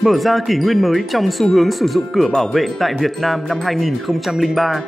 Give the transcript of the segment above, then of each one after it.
Mở ra kỷ nguyên mới trong xu hướng sử dụng cửa bảo vệ tại Việt Nam năm 2003.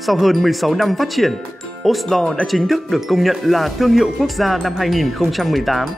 Sau hơn 16 năm phát triển, Oslo đã chính thức được công nhận là thương hiệu quốc gia năm 2018.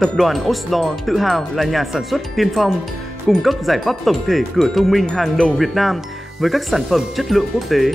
Tập đoàn Oslo tự hào là nhà sản xuất tiên phong, cung cấp giải pháp tổng thể cửa thông minh hàng đầu Việt Nam với các sản phẩm chất lượng quốc tế.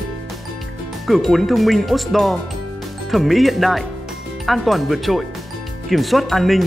Cửa cuốn thông minh Oslo, thẩm mỹ hiện đại, an toàn vượt trội, kiểm soát an ninh.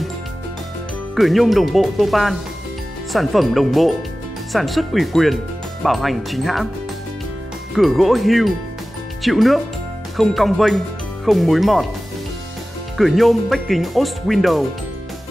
Cửa nhôm đồng bộ Topan, sản phẩm đồng bộ, sản xuất ủy quyền, bảo hành chính hãng. Cửa gỗ hưu, chịu nước, không cong vênh, không mối mọt. Cửa nhôm vách kính Ost Window,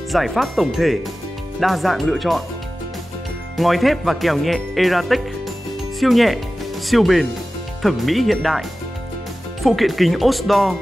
giải pháp tổng thể, đa dạng lựa chọn. Ngói thép và kèo nhẹ Eratech, siêu nhẹ, siêu bền, thẩm mỹ hiện đại. Phụ kiện kính Osdor,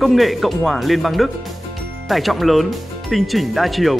công nghệ Cộng hòa Liên bang Đức, tải trọng lớn, tinh chỉnh đa chiều.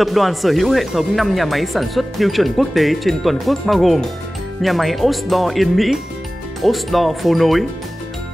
Tập đoàn sở hữu hệ thống 5 nhà máy sản xuất tiêu chuẩn quốc tế trên toàn quốc bao gồm nhà máy Osdor Yên Mỹ, Osdor Phố Nối,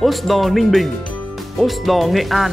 Osdor Ninh Bình, Osdor Nghệ An,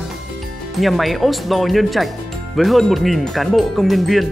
nhà máy Osdor Nhân Trạch với hơn 1.000 cán bộ công nhân viên.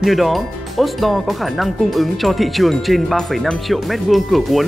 Nhờ đó, Osdor có khả năng cung ứng cho thị trường trên 3,5 triệu mét vuông cửa cuốn,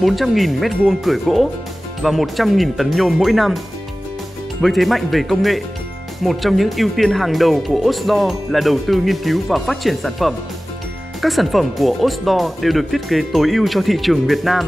400.000 mét vuông cửa gỗ và 100.000 tấn nhôm mỗi năm. Với thế mạnh về công nghệ, một trong những ưu tiên hàng đầu của Osdor là đầu tư nghiên cứu và phát triển sản phẩm. Các sản phẩm của Osdor đều được thiết kế tối ưu cho thị trường Việt Nam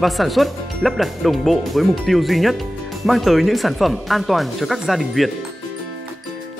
và sản xuất lắp đặt đồng bộ với mục tiêu duy nhất, mang tới những sản phẩm an toàn cho các gia đình Việt.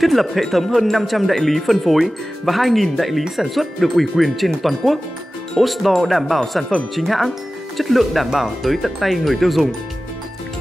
Thiết lập hệ thống hơn 500 đại lý phân phối và 2.000 đại lý sản xuất được ủy quyền trên toàn quốc. Osdor đảm bảo sản phẩm chính hãng, chất lượng đảm bảo tới tận tay người tiêu dùng.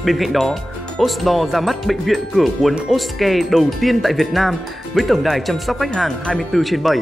Bên cạnh đó, Osdor ra mắt bệnh viện cửa cuốn Oscare đầu tiên tại Việt Nam với tổng đài chăm sóc khách hàng 24 trên 7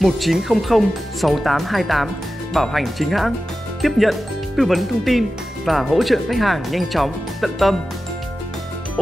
1900 6828 bảo hành chính hãng, tiếp nhận, tư vấn thông tin và hỗ trợ khách hàng nhanh chóng, tận tâm.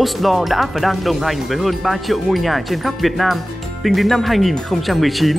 Oslo đã và đang đồng hành với hơn 3 triệu ngôi nhà trên khắp Việt Nam tính đến năm 2019,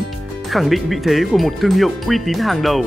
khẳng định vị thế của một thương hiệu uy tín hàng đầu.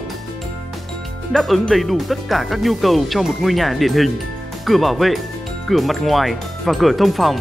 Đáp ứng đầy đủ tất cả các nhu cầu cho một ngôi nhà điển hình, cửa bảo vệ, cửa mặt ngoài và cửa thông phòng.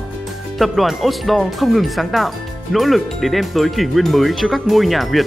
Tập đoàn Oslo không ngừng sáng tạo, nỗ lực để đem tới kỷ nguyên mới cho các ngôi nhà Việt,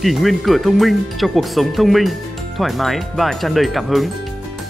kỷ nguyên cửa thông minh cho cuộc sống thông minh, thoải mái và tràn đầy cảm hứng.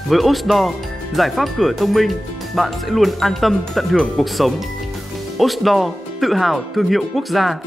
Với Oslo, giải pháp cửa thông minh, bạn sẽ luôn an tâm tận hưởng cuộc sống. Oslo tự hào thương hiệu quốc gia